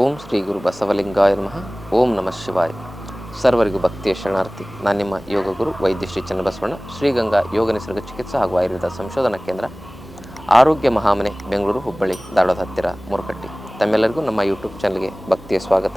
ಓಂ ಶ್ರೀ ಗುರು ಬಸವಲಿಂಗಾಯ ನಮಃ. ಓಂ ನಮಃ ಶಿವಾಯ. ಸರ್ವರಿಗೂ ಭಕ್ತಿಯ ಶರಣಾರ್ಥಿ. ನಾನು ನಿಮ್ಮ ಯೋಗ ಗುರು ವೈದ್ಯ ಶ್ರೀ ಚನ್ನಬಸವಣ್ಣ. ಶ್ರೀಗಂಗಾ ಯೋಗ ನಿಸರ್ಗ ಚಿಕಿತ್ಸಾ ಹಾಗೂ ಆಯುರ್ವೇದ ಸಂಶೋಧನಾ ಕೇಂದ್ರ, ಆರೋಗ್ಯ ಮಹಾಮನೆ, ಬೆಂಗಳೂರು, ಹುಬ್ಬಳ್ಳಿ ದಾಳದ ಹತ್ತಿರ, ಮುರುಕಟ್ಟಿ. ತಮ್ಮೆಲ್ಲರಿಗೂ ನಮ್ಮ ಯೂಟ್ಯೂಬ್ ಚಾನಲ್ಗೆ ಭಕ್ತಿಯ ಸ್ವಾಗತ.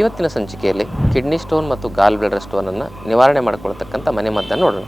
ಇವತ್ತಿನ ಸಂಚಿಕೆಯಲ್ಲಿ ಕಿಡ್ನಿ ಸ್ಟೋನ್ ಮತ್ತು ಗಾಲ್ ಬ್ಲಡರ್ ಸ್ಟೋನನ್ನು ನಿವಾರಣೆ ಮಾಡಿಕೊಳ್ತಕ್ಕಂಥ ಮನೆಮದ್ದನ್ನು ನೋಡೋಣ.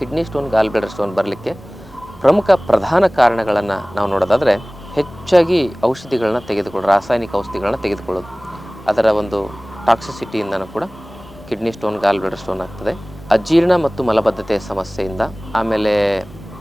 Kidney stone, gall bladder stone ಬರಲಿಕ್ಕೆ ಪ್ರಮುಖ ಪ್ರಧಾನ ಕಾರಣಗಳನ್ನು ನಾವು ನೋಡೋದಾದರೆ ಹೆಚ್ಚಾಗಿ ಔಷಧಿಗಳನ್ನ ತೆಗೆದುಕೊಳ್ಳೋದು, ರಾಸಾಯನಿಕ ಔಷಧಿಗಳನ್ನ ತೆಗೆದುಕೊಳ್ಳೋದು. ಅದರ ಒಂದು ಟಾಕ್ಸಿಸಿಟಿಯಿಂದನೂ ಕೂಡ kidney stone gall bladder stone ಆಗ್ತದೆ. ಅಜೀರ್ಣ ಮತ್ತು ಮಲಬದ್ಧತೆಯ ಸಮಸ್ಯೆಯಿಂದ, ಆಮೇಲೆ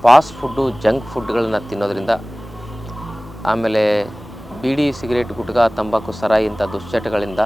ಫಾಸ್ಟ್ ಫುಡ್ಡು ಜಂಕ್ ಫುಡ್ಗಳನ್ನು ತಿನ್ನೋದ್ರಿಂದ, ಆಮೇಲೆ ಬೀಡಿ, ಸಿಗರೇಟ್, ಗುಟ್ಕಾ, ತಂಬಾಕು ಸರ ಇಂಥ ದುಶ್ಚಟಗಳಿಂದ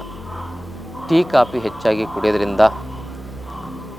ಟೀ, ಕಾಫಿ ಹೆಚ್ಚಾಗಿ ಕುಡಿಯೋದ್ರಿಂದ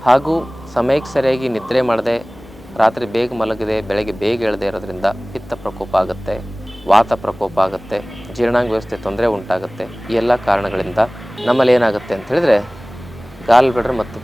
ಹಾಗೂ ಸಮಯಕ್ಕೆ ಸರಿಯಾಗಿ ನಿದ್ರೆ ಮಾಡದೆ ರಾತ್ರಿ ಬೇಗ ಮಲಗದೆ, ಬೆಳಗ್ಗೆ ಬೇಗ ಏಳದೆ ಇರೋದ್ರಿಂದ ಪಿತ್ತ ಪ್ರಕೋಪ ಆಗುತ್ತೆ. ವಾತ ಪ್ರಕೋಪ ಆಗುತ್ತೆ, ಜೀರ್ಣಾಂಗ ವ್ಯವಸ್ಥೆ ತೊಂದರೆ ಉಂಟಾಗುತ್ತೆ, ಈ ಎಲ್ಲ ಕಾರಣಗಳಿಂದ ನಮ್ಮಲ್ಲಿ ಏನಾಗುತ್ತೆ ಅಂತ ಹೇಳಿದ್ರೆ ಗಾಲ್ ಬ್ಲಡರ್ ಮತ್ತು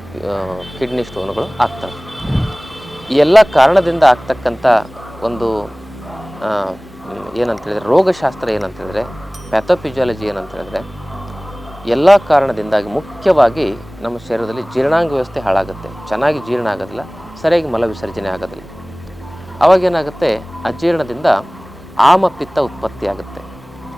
ಕಿಡ್ನಿ ಸ್ಟೋನ್ಗಳು ಆಗ್ತವೆ. ಈ ಎಲ್ಲ ಕಾರಣದಿಂದ ಆಗ್ತಕ್ಕಂಥ ಒಂದು ಏನಂತ ಹೇಳಿದ್ರೆ ರೋಗಶಾಸ್ತ್ರ ಏನಂತ ಹೇಳಿದ್ರೆ ಪ್ಯಾಥೋಫಿಜಿಯಾಲಜಿ ಏನಂತ ಹೇಳಿದ್ರೆ ಎಲ್ಲ ಕಾರಣದಿಂದಾಗಿ ಮುಖ್ಯವಾಗಿ ನಮ್ಮ ಶರೀರದಲ್ಲಿ ಜೀರ್ಣಾಂಗ ವ್ಯವಸ್ಥೆ ಹಾಳಾಗುತ್ತೆ. ಚೆನ್ನಾಗಿ ಜೀರ್ಣ ಆಗೋದಿಲ್ಲ, ಸರಿಯಾಗಿ ಮಲ ವಿಸರ್ಜನೆ ಆಗೋದಿಲ್ಲ ಅವಾಗೇನಾಗುತ್ತೆ ಅಜೀರ್ಣದಿಂದ ಆಮ ಪಿತ್ತ ಉತ್ಪತ್ತಿ ಆಗುತ್ತೆ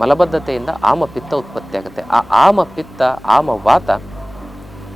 ಮಲಬದ್ಧತೆಯಿಂದ ಆಮ ಪಿತ್ತ ಉತ್ಪತ್ತಿ ಆಗುತ್ತೆ ಆ ಆಮ ಪಿತ್ತ ಆಮ ವಾತ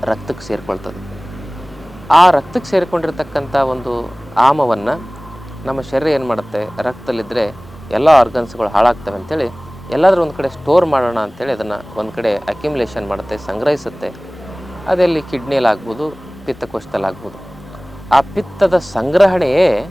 ರಕ್ತಕ್ಕೆ ಸೇರಿಕೊಳ್ತದೆ. ಆ ರಕ್ತಕ್ಕೆ ಸೇರಿಕೊಂಡಿರ್ತಕ್ಕಂಥ ಒಂದು ಆಮವನ್ನು ನಮ್ಮ ಶರೀರ ಏನು ಮಾಡುತ್ತೆ? ರಕ್ತದಲ್ಲಿದ್ದರೆ ಎಲ್ಲ ಆರ್ಗನ್ಸ್ಗಳು ಹಾಳಾಗ್ತವೆ ಅಂಥೇಳಿ ಎಲ್ಲಾದರೂ ಒಂದು ಕಡೆ ಸ್ಟೋರ್ ಮಾಡೋಣ ಅಂಥೇಳಿ ಅದನ್ನು ಒಂದು ಕಡೆ ಅಕ್ಯುಮುಲೇಷನ್ ಮಾಡುತ್ತೆ, ಸಂಗ್ರಹಿಸುತ್ತೆ. ಅದೆಲ್ಲಿ ಕಿಡ್ನಿಯಲ್ಲಾಗ್ಬೋದು ಆಗ್ಬೋದು, ಪಿತ್ತಕೋಶದಲ್ಲಿ ಆಗ್ಬೋದು. ಆ ಪಿತ್ತದ ಸಂಗ್ರಹಣೆಯೇ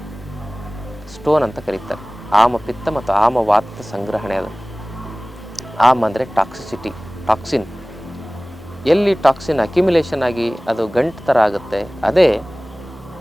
ಸ್ಟೋನ್ ಅಂತ ಕರೀತಾರೆ. ಆಮ ಪಿತ್ತ ಮತ್ತು ಆಮ ವಾತದ ಸಂಗ್ರಹಣೆ ಅದು. ಆಮ ಅಂದರೆ ಟಾಕ್ಸಿಸಿಟಿ ಟಾಕ್ಸಿನ್ ಎಲ್ಲಿ ಟಾಕ್ಸಿನ್ ಅಕ್ಯುಮಿಲೇಷನ್ ಆಗಿ ಅದು ಗಂಟು ಥರ ಆಗುತ್ತೆ, ಅದೇ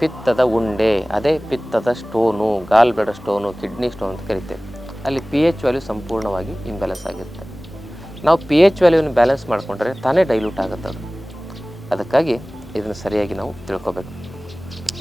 ಪಿತ್ತದ ಉಂಡೆ, ಅದೇ ಪಿತ್ತದ stone gall bladder stone kidney stone ಅಂತ ಕರಿತೇವೆ. ಅಲ್ಲಿ ಪಿ ಎಚ್ ವ್ಯಾಲ್ಯೂ ಸಂಪೂರ್ಣವಾಗಿ ಇಂಬ್ಯಾಲೆನ್ಸ್ ಆಗಿರುತ್ತೆ. ನಾವು ಪಿ ಎಚ್ ವ್ಯಾಲ್ಯೂನ ಬ್ಯಾಲೆನ್ಸ್ ಮಾಡಿಕೊಂಡ್ರೆ ತಾನೇ ಡೈಲ್ಯೂಟ್ ಆಗುತ್ತೆ ಅದು. ಅದಕ್ಕಾಗಿ ಇದನ್ನು ಸರಿಯಾಗಿ ನಾವು ತಿಳ್ಕೊಬೇಕು.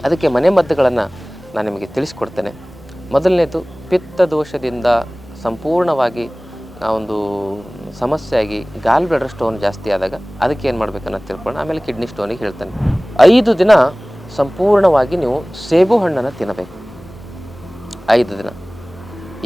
ಅದಕ್ಕೆ ಮನೆ ಮದ್ದುಗಳನ್ನು ನಾನು ನಿಮಗೆ ತಿಳಿಸ್ಕೊಡ್ತೇನೆ. ಮೊದಲನೇದು ಪಿತ್ತ ದೋಷದಿಂದ ಸಂಪೂರ್ಣವಾಗಿ ಆ ಒಂದು ಸಮಸ್ಯೆಯಾಗಿ ಗಾಲ್ ಬ್ಲಡರ್ ಸ್ಟೋನ್ ಜಾಸ್ತಿ ಆದಾಗ ಅದಕ್ಕೆ ಏನು ಮಾಡ್ಬೇಕನ್ನೋದು ತಿಳ್ಕೊಂಡು ಆಮೇಲೆ ಕಿಡ್ನಿ ಸ್ಟೋನಿಗೆ ಹೇಳ್ತೇನೆ. ಐದು ದಿನ ಸಂಪೂರ್ಣವಾಗಿ ನೀವು ಸೇಬು ಹಣ್ಣನ್ನು ತಿನ್ನಬೇಕು. ಐದು ದಿನ.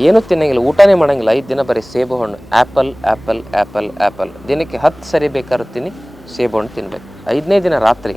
ಏನೂ ತಿನ್ನಂಗಿಲ್ಲ, ಊಟನೇ ಮಾಡೋಂಗಿಲ್ಲ. ಐದು ದಿನ ಬರೀ ಸೇಬು ಹಣ್ಣು ಆ್ಯಪಲ್ ಆ್ಯಪಲ್ ಆ್ಯಪಲ್ ಆ್ಯಪಲ್ ದಿನಕ್ಕೆ ಹತ್ತು ಸರಿ ಬೇಕಾದ್ರೂ ತಿನ್ನಿ, ಸೇಬು ಹಣ್ಣು ತಿನ್ನಬೇಕು ಐದನೇ ದಿನ ರಾತ್ರಿ,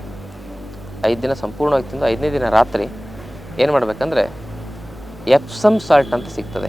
ಐದು ದಿನ ಸಂಪೂರ್ಣವಾಗಿ ತಿಂದು ಐದನೇ ದಿನ ರಾತ್ರಿ ಏನು ಮಾಡಬೇಕಂದ್ರೆ ಎಪ್ಸಮ್ ಸಾಲ್ಟ್ ಅಂತ ಸಿಗ್ತದೆ.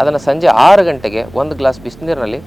ಅದನ್ನು ಸಂಜೆ ಆರು ಗಂಟೆಗೆ ಒಂದು ಗ್ಲಾಸ್ ಬಿಸಿನೀರಿನಲ್ಲಿ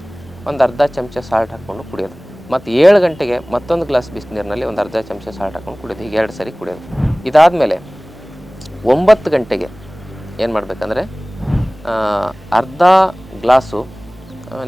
ಒಂದು ಅರ್ಧ ಚಮಚ ಸಾಲ್ಟ್ ಹಾಕ್ಕೊಂಡು ಕುಡಿಯೋದು. ಮತ್ತು ಏಳು ಗಂಟೆಗೆ ಮತ್ತೊಂದು ಗ್ಲಾಸ್ ಬಿಸಿನೀರಿನಲ್ಲಿ ಒಂದು ಅರ್ಧ ಚಮಚ ಸಾಲ್ಟ್ ಹಾಕ್ಕೊಂಡು ಕುಡಿಯೋದು. ಹೀಗೆ ಎರಡು ಸರಿ ಕುಡಿಯೋದು. ಇದಾದಮೇಲೆ ಒಂಬತ್ತು ಗಂಟೆಗೆ ಏನು ಮಾಡಬೇಕಂದ್ರೆ ಅರ್ಧ ಗ್ಲಾಸು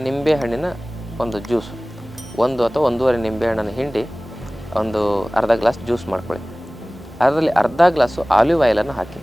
ನಿಂಬೆ ಹಣ್ಣಿನ ಒಂದು ಜ್ಯೂಸು. ಒಂದು ಅಥವಾ ಒಂದೂವರೆ ನಿಂಬೆ ಹಣ್ಣನ್ನು ಹಿಂಡಿ ಒಂದು ಅರ್ಧ ಗ್ಲಾಸ್ ಜ್ಯೂಸ್ ಮಾಡ್ಕೊಳ್ಳಿ. ಅದರಲ್ಲಿ ಅರ್ಧ ಗ್ಲಾಸು ಆಲಿವ್ ಆಯಿಲನ್ನು ಹಾಕಿ.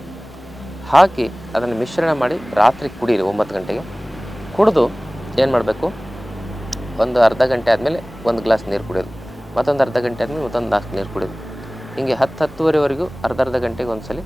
ಹಾಕಿ ಅದನ್ನು ಮಿಶ್ರಣ ಮಾಡಿ ರಾತ್ರಿ ಕುಡೀರಿ, ಒಂಬತ್ತು ಗಂಟೆಗೆ. ಕುಡಿದು ಏನು ಮಾಡಬೇಕು? ಒಂದು ಅರ್ಧ ಗಂಟೆ ಆದಮೇಲೆ ಒಂದು ಗ್ಲಾಸ್ ನೀರು ಕುಡಿಯೋದು. ಮತ್ತೊಂದು ಅರ್ಧ ಗಂಟೆ ಆದಮೇಲೆ ಮತ್ತೊಂದು ಗ್ಲಾಸ್ ನೀರು ಕುಡಿಯೋದು. ಹಿಂಗೆ ಹತ್ತು ಹತ್ತುವರೆವರೆಗೂ ಅರ್ಧ ಅರ್ಧ ಗಂಟೆಗೆ ಒಂದು ಸಲ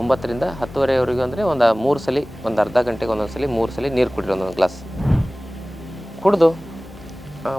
ಒಂಬತ್ತರಿಂದ ಹತ್ತುವರೆವರೆಗೂ ಅಂದರೆ ಒಂದು ಮೂರು ಸಲ, ಒಂದು ಅರ್ಧ ಗಂಟೆಗೆ ಒಂದೊಂದು ಸಲ, ಮೂರು ಸಲ ನೀರು ಕುಡಿರಿ ಒಂದೊಂದು ಗ್ಲಾಸ್. ಕುಡಿದು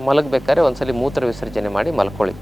ಮಲಗಬೇಕಾದ್ರೆ ಒಂದು ಸಲ ಮೂತ್ರ ವಿಸರ್ಜನೆ ಮಾಡಿ ಮಲ್ಕೊಳ್ಳಿ.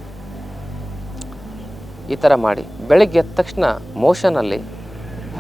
ಈ ಥರ ಮಾಡಿ. ಬೆಳಗ್ಗೆ ಎದ್ದ ತಕ್ಷಣ ಮೋಷನಲ್ಲಿ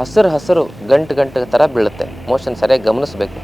ಹಸಿರು ಹಸಿರು ಗಂಟು ಗಂಟು ಥರ ಬೀಳುತ್ತೆ. ಮೋಷನ್ ಸರಿಯಾಗಿ ಗಮನಿಸಬೇಕು.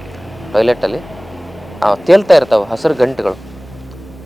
ಟಾಯ್ಲೆಟಲ್ಲಿ ತೇಲ್ತಾ ಇರ್ತಾವೆ ಹಸಿರು ಗಂಟುಗಳು.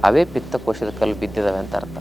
ಅವೇ ಪಿತ್ತಕೋಶದ ಕಲ್ಲು ಬಿದ್ದಿದ್ದಾವೆ ಅಂತ ಅರ್ಥ.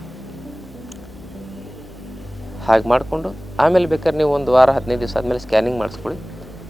ಹಾಗೆ ಮಾಡಿಕೊಂಡು, ಆಮೇಲೆ ಬೇಕಾದ್ರೆ ನೀವು ಒಂದು ವಾರ, ಹದಿನೈದು ದಿವಸ ಆದಮೇಲೆ ಸ್ಕ್ಯಾನಿಂಗ್ ಮಾಡಿಸ್ಕೊಳ್ಳಿ.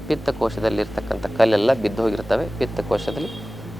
ಪಿತ್ತಕೋಶದಲ್ಲಿ ಇರ್ತಕ್ಕಂಥ ಕಲ್ಲೆಲ್ಲ ಬಿದ್ದು ಹೋಗಿರ್ತವೆ. ಪಿತ್ತಕೋಶದಲ್ಲಿ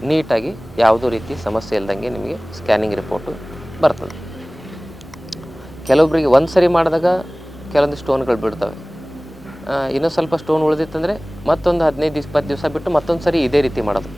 ನೀಟಾಗಿ ಯಾವುದೋ ರೀತಿ ಸಮಸ್ಯೆ ಇಲ್ದಂಗೆ ನಿಮಗೆ ಸ್ಕ್ಯಾನಿಂಗ್ ರಿಪೋರ್ಟು ಬರ್ತದೆ. ಕೆಲವೊಬ್ಬರಿಗೆ ಒಂದು ಸರಿ ಮಾಡಿದಾಗ ಕೆಲವೊಂದು ಸ್ಟೋನ್ಗಳು ಬಿಡ್ತವೆ. ಇನ್ನೂ ಸ್ವಲ್ಪ ಸ್ಟೋನ್ ಉಳಿದಿತ್ತಂದರೆ ಮತ್ತೊಂದು ಹದಿನೈದು ಇಪ್ಪತ್ತು ದಿವಸ ಬಿಟ್ಟು ಮತ್ತೊಂದು ಸರಿ ಇದೇ ರೀತಿ ಮಾಡೋದು.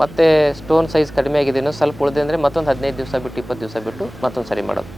ಮತ್ತು ಸ್ಟೋನ್ ಸೈಜ್ ಕಡಿಮೆ ಆಗಿದೆ, ಇನ್ನೂ ಸ್ವಲ್ಪ ಉಳಿದೆ ಅಂದರೆ ಮತ್ತೊಂದು ಹದಿನೈದು ದಿವಸ ಬಿಟ್ಟು ಇಪ್ಪತ್ತು ದಿವಸ ಬಿಟ್ಟು ಮತ್ತೊಂದು ಸರಿ ಮಾಡೋದು.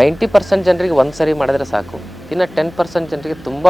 ನೈಂಟಿ ಪರ್ಸೆಂಟ್ ಜನರಿಗೆ ಒಂದು ಸರಿ ಮಾಡಿದ್ರೆ ಸಾಕು. ಇನ್ನು ಟೆನ್ ಪರ್ಸೆಂಟ್ ಜನರಿಗೆ ತುಂಬ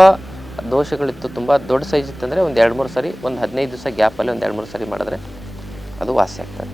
ದೋಷಗಳಿತ್ತು, ತುಂಬ ದೊಡ್ಡ ಸೈಜ್ ಇತ್ತಂದರೆ ಒಂದು ಎರಡು ಮೂರು ಸರಿ, ಒಂದು ಹದಿನೈದು ದಿವಸ ಗ್ಯಾಪಲ್ಲಿ ಒಂದು ಎರಡು ಮೂರು ಸರಿ ಮಾಡಿದ್ರೆ ಅದು ವಾಸಿ ಆಗ್ತದೆ.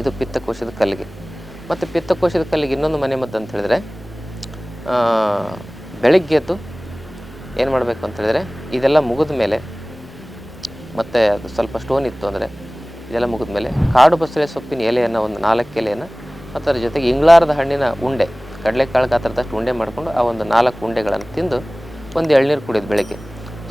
ಇದು ಪಿತ್ತಕೋಶದ ಕಲ್ಲಿಗೆ. ಮತ್ತು ಪಿತ್ತಕೋಶದ ಕಲ್ಲಿಗೆ ಇನ್ನೊಂದು ಮನೆ ಮದ್ದು ಅಂತ ಹೇಳಿದ್ರೆ ಬೆಳಿಗ್ಗೆ ಎದ್ದು ಏನು ಮಾಡಬೇಕು ಅಂತ ಹೇಳಿದ್ರೆ, ಇದೆಲ್ಲ ಮುಗಿದ ಮೇಲೆ ಮತ್ತು ಅದು ಸ್ವಲ್ಪ ಸ್ಟೋನ್ ಇತ್ತು ಅಂದರೆ ಇದೆಲ್ಲ ಮುಗಿದ ಮೇಲೆ ಕಾಡು ಬಸಳೆ ಸೊಪ್ಪಿನ ಎಲೆಯನ್ನು ಒಂದು ನಾಲ್ಕು ಎಲೆಯನ್ನು ಮತ್ತು ಅದ್ರ ಜೊತೆಗೆ ಇಂಗ್ಲಾರದ ಹಣ್ಣಿನ ಉಂಡೆ, ಕಡಲೆಕಾಳು ಗಾತ್ರದಷ್ಟು ಉಂಡೆ ಮಾಡಿಕೊಂಡು ಆ ಒಂದು ನಾಲ್ಕು ಉಂಡೆಗಳನ್ನು ತಿಂದು ಒಂದು ಎಳ್ನೀರು ಕುಡಿಯೋದು ಬೆಳಗ್ಗೆ.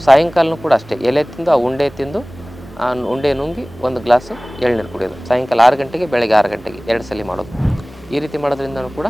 ಸಾಯಂಕಾಲನೂ ಕೂಡ ಅಷ್ಟೇ, ಎಲೆ ತಿಂದು ಆ ಉಂಡೆ ತಿಂದು ಆ ಉಂಡೆ ನುಂಗಿ ಒಂದು ಗ್ಲಾಸು ಎಳ್ನೀರು ಕುಡಿಯೋದು. ಸಾಯಂಕಾಲ ಆರು ಗಂಟೆಗೆ, ಬೆಳಗ್ಗೆ ಆರು ಗಂಟೆಗೆ, ಎರಡು ಸಲ ಮಾಡೋದು. ಈ ರೀತಿ ಮಾಡೋದ್ರಿಂದನೂ ಕೂಡ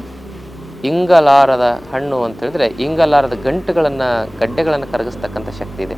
ಇಂಗಲಾರದ ಹಣ್ಣು ಅಂತ ಹೇಳಿದ್ರೆ ಇಂಗಲಾರದ ಗಂಟುಗಳನ್ನು, ಗಡ್ಡೆಗಳನ್ನು ಕರಗಿಸ್ತಕ್ಕಂಥ ಶಕ್ತಿ ಇದೆ.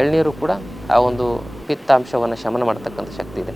ಎಳ್ನೀರು ಕೂಡ ಆ ಒಂದು ಪಿತ್ತಾಂಶವನ್ನು ಶಮನ ಮಾಡ್ತಕ್ಕಂಥ ಶಕ್ತಿ ಇದೆ.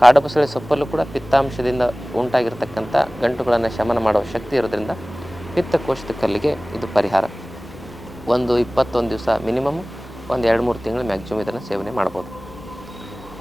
ಕಾಡುಬಸಳೆ ಸೊಪ್ಪಲ್ಲೂ ಕೂಡ ಪಿತ್ತಾಂಶದಿಂದ ಉಂಟಾಗಿರ್ತಕ್ಕಂಥ ಗಂಟುಗಳನ್ನು ಶಮನ ಮಾಡುವ ಶಕ್ತಿ ಇರೋದ್ರಿಂದ ಪಿತ್ತಕೋಶದ ಕಲ್ಲಿಗೆ ಇದು ಪರಿಹಾರ. ಒಂದು ಇಪ್ಪತ್ತೊಂದು ದಿವಸ ಮಿನಿಮಮ್ ಒಂದು ಎರಡು ಮೂರು ತಿಂಗಳು ಮ್ಯಾಕ್ಸಿಮಮ್ ಇದನ್ನು ಸೇವನೆ ಮಾಡ್ಬೋದು.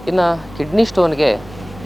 ಇನ್ನು ಕಿಡ್ನಿ ಸ್ಟೋನ್ಗೆ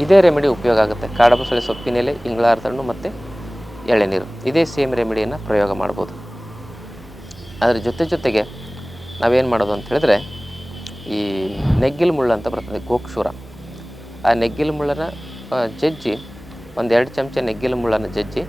ಇದೇ ರೆಮಿಡಿ ಉಪಯೋಗ ಆಗುತ್ತೆ. ಕಾಡಬಸಳೆ ಸೊಪ್ಪಿನೆಲೆ ಇಂಗ್ಲಾರದ ಹಣ್ಣು ಮತ್ತು ಎಳೆನೀರು ಇದೇ ಸೇಮ್ ರೆಮಿಡಿಯನ್ನು ಪ್ರಯೋಗ ಮಾಡ್ಬೋದು. ಅದರ ಜೊತೆ ಜೊತೆಗೆ ನಾವೇನು ಮಾಡೋದು ಅಂತ ಹೇಳಿದ್ರೆ, ಈ ನೆಗ್ಗಿಲು ಮುಳ್ಳು ಅಂತ ಬರ್ತದೆ, ಗೋಕ್ಷೂರ. ಆ ನೆಗ್ಗಿಲು ಮುಳ್ಳನ್ನು ಜಜ್ಜಿ ಒಂದು ಎರಡು ಚಮಚ ನೆಗ್ಗಿಲು ಮುಳ್ಳನ್ನು ಜಜ್ಜಿ,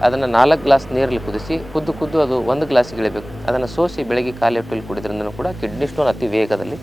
ಅದನ್ನು ನಾಲ್ಕು ಗ್ಲಾಸ್ ನೀರಲ್ಲಿ ಕುದಿಸಿ, ಕುದ್ದು ಕುದ್ದು ಅದು ಒಂದು ಗ್ಲಾಸಿಗೆ ಇಳಿಬೇಕು. ಅದನ್ನು ಸೋಸಿ ಬೆಳಗ್ಗೆ ಖಾಲಿ ಹೊಟ್ಟಿಲಿ ಕುಡಿದ್ರಿಂದ ಕೂಡ ಕಿಡ್ನಿ ಸ್ಟೋನ್ ಅತಿ ವೇಗದಲ್ಲಿ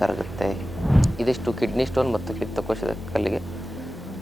ಕರಗುತ್ತೆ. ಇದಿಷ್ಟು ಕಿಡ್ನಿ ಸ್ಟೋನ್ ಮತ್ತು ಪಿತ್ತಕೋಶದ ಕಲ್ಲಿಗೆ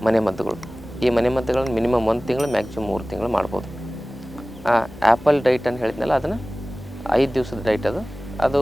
ಮನೆಮದ್ದುಗಳು. ಈ ಮನೆಮದ್ದುಗಳನ್ನು ಮಿನಿಮಮ್ ಒಂದು ತಿಂಗಳು, ಮ್ಯಾಕ್ಸಿಮಮ್ ಮೂರು ತಿಂಗಳು ಮಾಡ್ಬೋದು. ಆ್ಯಪಲ್ ಡೈಟ್ ಅಂತ ಹೇಳಿದ್ನಲ್ಲ, ಅದನ್ನು ಐದು ದಿವಸದ ಡೈಟ್ ಅದು. ಅದು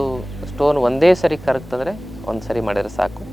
ಸ್ಟೋನ್ ಒಂದೇ ಸರಿ ಕರಗ್ತಂದರೆ ಒಂದು ಸರಿ ಮಾಡಿದ್ರೆ ಸಾಕು.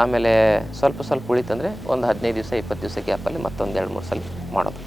ಆಮೇಲೆ ಸ್ವಲ್ಪ ಸ್ವಲ್ಪ ಉಳಿತಂದರೆ ಒಂದು ಹದಿನೈದು ದಿವಸ ಇಪ್ಪತ್ತು ದಿವಸ ಗ್ಯಾಪಲ್ಲಿ ಮತ್ತೊಂದು ಎರಡು ಮೂರು ಸಲ ಮಾಡೋದು.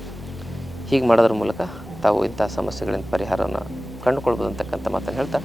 ಹೀಗೆ ಮಾಡೋದ್ರ ಮೂಲಕ ತಾವು ಇಂಥ ಸಮಸ್ಯೆಗಳಿಂದ ಪರಿಹಾರವನ್ನು ಕಂಡುಕೊಳ್ಬೋದು ಅಂತಕ್ಕಂಥ ಮಾತನ್ನು ಹೇಳ್ತಾ,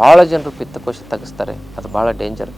ಭಾಳ ಜನರು ಪಿತ್ತಕೋಶ ತಗ್ಗಿಸ್ತಾರೆ ಅದು ಭಾಳ ಡೇಂಜರ್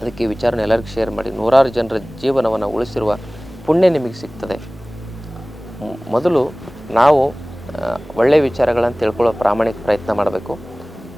ಅದಕ್ಕೆ ವಿಚಾರನ ಎಲ್ಲರಿಗೂ ಶೇರ್ ಮಾಡಿ, ನೂರಾರು ಜನರ ಜೀವನವನ್ನು ಉಳಿಸಿರುವ ಪುಣ್ಯ ನಿಮಗೆ ಸಿಗ್ತದೆ. ಮೊದಲು ನಾವು ಒಳ್ಳೆಯ ವಿಚಾರಗಳನ್ನು ತಿಳ್ಕೊಳ್ಳೋ ಪ್ರಾಮಾಣಿಕ ಪ್ರಯತ್ನ ಮಾಡಬೇಕು.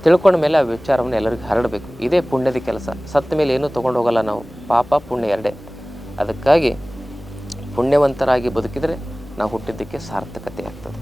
ತಿಳ್ಕೊಂಡ ಮೇಲೆ ಆ ವಿಚಾರವನ್ನು ಎಲ್ಲರಿಗೂ ಹರಡಬೇಕು. ಇದೇ ಪುಣ್ಯದ ಕೆಲಸ. ಸತ್ತ ಮೇಲೆ ಏನೂ ತೊಗೊಂಡು ಹೋಗಲ್ಲ ನಾವು. ಪಾಪ, ಪುಣ್ಯ ಎರಡೇ. ಅದಕ್ಕಾಗಿ ಪುಣ್ಯವಂತರಾಗಿ ಬದುಕಿದರೆ ನಾವು ಹುಟ್ಟಿದ್ದಕ್ಕೆ ಸಾರ್ಥಕತೆ ಆಗ್ತದೆ.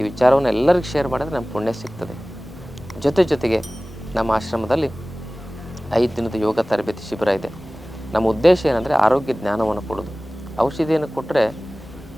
ಈ ವಿಚಾರವನ್ನು ಎಲ್ಲರಿಗೂ ಶೇರ್ ಮಾಡಿದ್ರೆ ನಮ್ಮ ಪುಣ್ಯ ಸಿಗ್ತದೆ. ಜೊತೆ ಜೊತೆಗೆ ನಮ್ಮ ಆಶ್ರಮದಲ್ಲಿ ಐದು ದಿನದ ಯೋಗ ತರಬೇತಿ ಶಿಬಿರ ಇದೆ. ನಮ್ಮ ಉದ್ದೇಶ ಏನಂದರೆ ಆರೋಗ್ಯ ಜ್ಞಾನವನ್ನು ಕೊಡೋದು. ಔಷಧಿಯನ್ನು ಕೊಟ್ಟರೆ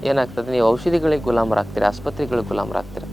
ಏನಾಗ್ತದೆ? ನೀವು ಔಷಧಿಗಳಿಗೆ ಗುಲಾಮರಾಗ್ತೀರಿ ಆಸ್ಪತ್ರೆಗಳಿಗೆ ಗುಲಾಮರಾಗ್ತೀರಿ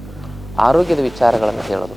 ಆರೋಗ್ಯದ ವಿಚಾರಗಳನ್ನು ಹೇಳೋದು.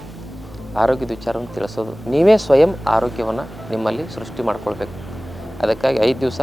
ಆರೋಗ್ಯದ ವಿಚಾರವನ್ನು ತಿಳಿಸೋದು. ನೀವೇ ಸ್ವಯಂ ಆರೋಗ್ಯವನ್ನು ನಿಮ್ಮಲ್ಲಿ ಸೃಷ್ಟಿ ಮಾಡಿಕೊಳ್ಬೇಕು. ಅದಕ್ಕಾಗಿ ಐದು ದಿವಸ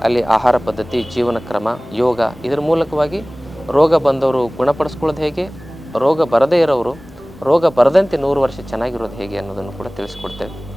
ಅಲ್ಲಿ ಆಹಾರ ಪದ್ಧತಿ, ಜೀವನ ಕ್ರಮ, ಯೋಗ ಇದರ ಮೂಲಕವಾಗಿ ರೋಗ ಬಂದವರು ಗುಣಪಡಿಸ್ಕೊಳ್ಳೋದು ಹೇಗೆ? ರೋಗ ಬರದೇ ಇರೋರು, ರೋಗ ಬರದಂತೆ ನೂರು ವರ್ಷ ಚೆನ್ನಾಗಿರೋದು ಹೇಗೆ ಅನ್ನೋದನ್ನು ಕೂಡ ತಿಳಿಸ್ಕೊಡ್ತೇವೆ.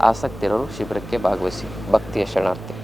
ಆಸಕ್ತಿ ಇರೋರು ಶಿಬಿರಕ್ಕೆ ಭಾಗವಹಿಸಿ. ಭಕ್ತಿಯ ಶರಣಾರ್ಥಿ.